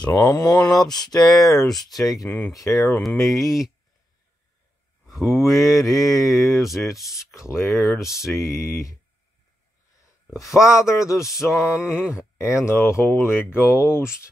Someone upstairs taking care of me. Who it is, it's clear to see. The Father, the Son, and the Holy Ghost.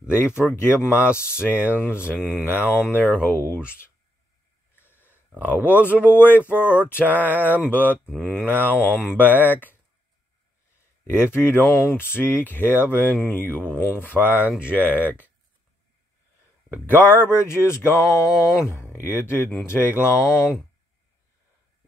They forgive my sins, and now I'm their host. I was away for a time, but now I'm back. If you don't seek heaven, you won't find Jack. The garbage is gone. It didn't take long.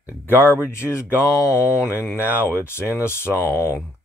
The garbage is gone and now it's in a song.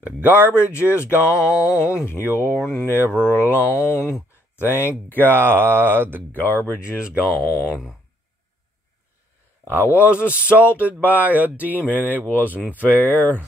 The garbage is gone. You're never alone. Thank God the garbage is gone. I was assaulted by a demon. It wasn't fair.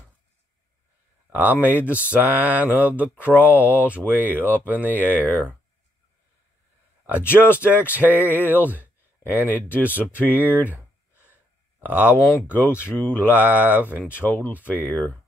I made the sign of the cross way up in the air. I just exhaled and it disappeared. I won't go through life in total fear.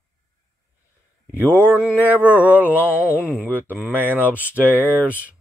You're never alone with the man upstairs.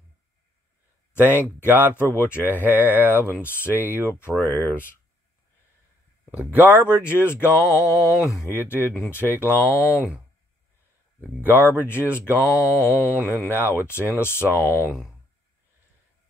Thank God for what you have and say your prayers. The garbage is gone. It didn't take long. The garbage is gone and now it's in a song.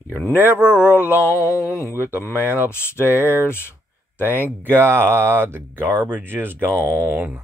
You're never alone with the man upstairs. Thank God the garbage is gone.